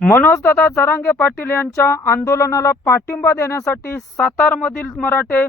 मनोजदादा जरांगे पाटील यांच्या आंदोलनाला पाठिंबा देण्यासाठी सातारमधील मराठे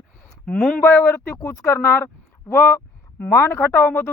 मुंबईवरती कूच करणार व मान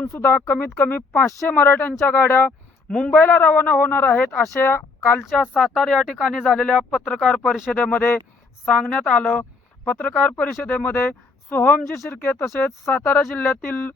सुद्धा कमीत कमी पाचशे मराठ्यांच्या गाड्या मुंबईला रवाना होणार आहेत अशा कालच्या सातार या ठिकाणी झालेल्या पत्रकार परिषदेमध्ये सांगण्यात आलं. पत्रकार परिषदेमध्ये सोहमजी शिर्के तसेच सातारा जिल्ह्यातील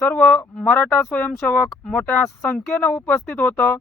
सर्व मराठा स्वयंसेवक मोठ्या संख्येनं उपस्थित होतं.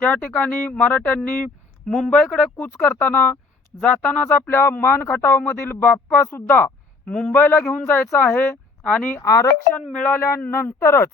त्या ठिकाणी मराठ्यांनी मुंबईकडे कूच करताना जातानाच आपल्या मानखटावमधील बाप्पासुद्धा मुंबईला घेऊन जायचं आहे आणि आरक्षण मिळाल्यानंतरच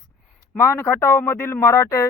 मानखटावमधील मराठे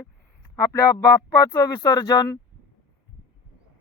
आपल्या बाप्पाचं विसर्जन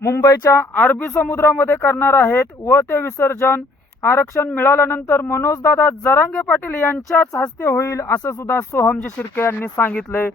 मुंबईच्या अरबी समुद्रामध्ये करणार आहेत व ते विसर्जन आरक्षण मिळाल्यानंतर मनोजदादा जरांगे पाटील यांच्याच हस्ते होईल असं सुद्धा सोहमजी शिर्के यांनी सांगितलंय.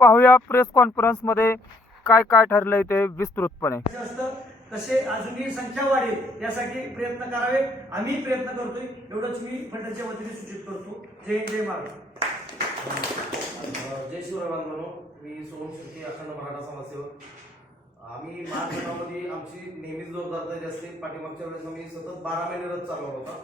पाहूया प्रेस कॉन्फरन्समध्ये काय काय ठरलंय ते विस्तृतपणे. जास्त तसे अजूनही संख्या वाढेल यासाठी प्रयत्न करावे. आम्ही प्रयत्न करतोय. एवढंच मी फंडाच्या वतीने सूचित करतो. जय जय महाराष्ट्र. जय शिवराय बांधवांनो. मी सोहम शिर्के अखंड मराठा समाजसेवक. आम्ही महाराष्ट्रामध्ये आमची नेहमीच जोरदार तयारी असते पाठीमागच्या वेळेस आम्ही सतत बारा महिने रथ चालवला होता.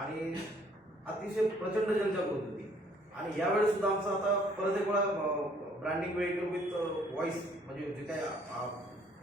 आणि अतिशय प्रचंड जनजागृती होती. आणि यावेळेस सुद्धा आमचा आता परत एक वेळा ब्रँडिंग व्हेकल विथ व्हॉइस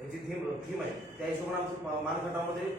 याची थीम थीम आहे त्या हिशोबाने आमचं मा- मानखटामध्ये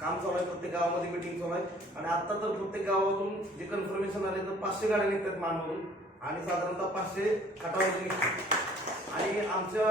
काम चालू आहे प्रत्येक गावामध्ये मिटिंग चालू आहे. आणि आत्ता तर प्रत्येक गावातून जे कन्फर्मेशन आले तर पाचशे गाड्या निघतात मानवरून आणि साधारणतः पाचशे खटामध्ये निघतात. आणि आमच्या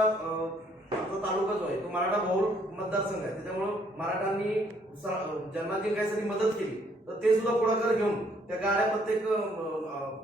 आमचा तालुका जो आहे तो मराठा बहुल मतदारसंघ आहे. त्याच्यामुळं मराठांनी स- ज्यांना जे काही मदत केली तर ते सुद्धा पुढाकार घेऊन त्या गाड्या प्रत्येक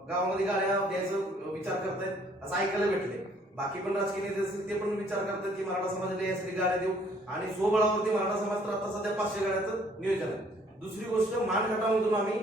गावामध्ये गाड्या द्यायचं विचार करतायत असं ऐकायला भेटले बाकी पण राजकीय नेते असतील ते पण विचार करतात की मराठा समाजाला यासाठी गाड्या देऊ. आणि स्वबळावरती मराठा समाज तर आता सध्या पाचशे गाड्याचं नियोजन आहे. दुसरी गोष्ट मानघाटामधून आम्ही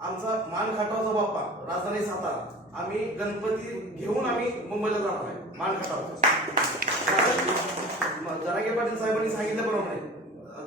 आमचा मानघाटावचा बाप्पा राजधानी सातारा आम्ही गणपती घेऊन आम्ही मुंबईला जाणार आहे मानघाटावर जरागे पाटील साहेबांनी सांगितल्याप्रमाणे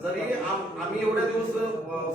जरी आम्ही एवढ्या दिवस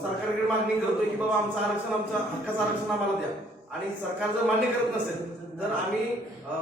सरकारकडे मागणी करतोय की बाबा आमचं आरक्षण आमच्या हक्काचं आरक्षण आम्हाला द्या. आणि सरकार जर मान्य करत नसेल तर आम्ही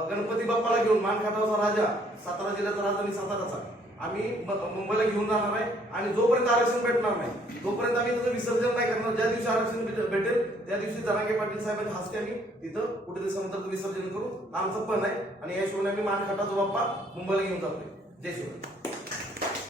गणपती बाप्पाला घेऊन मानखाटावचा राजा सातारा जिल्ह्याचा राजधानी साताराचा आम्ही मुंबईला घेऊन जाणार आहे आणि जोपर्यंत आरक्षण भेटणार नाही तोपर्यंत आम्ही त्याचं विसर्जन नाही करणार. ज्या दिवशी आरक्षण भेट- भेटेल त्या दिवशी जरांगे पाटील साहेबांच्या हस्ते आम्ही तिथं कुठेतरी समुद्रात विसर्जन करू. आमचं पण आहे आणि या हिशोबाने आम्ही मानखाटाचा बाप्पा मुंबईला घेऊन जातोय. जय शिवराय.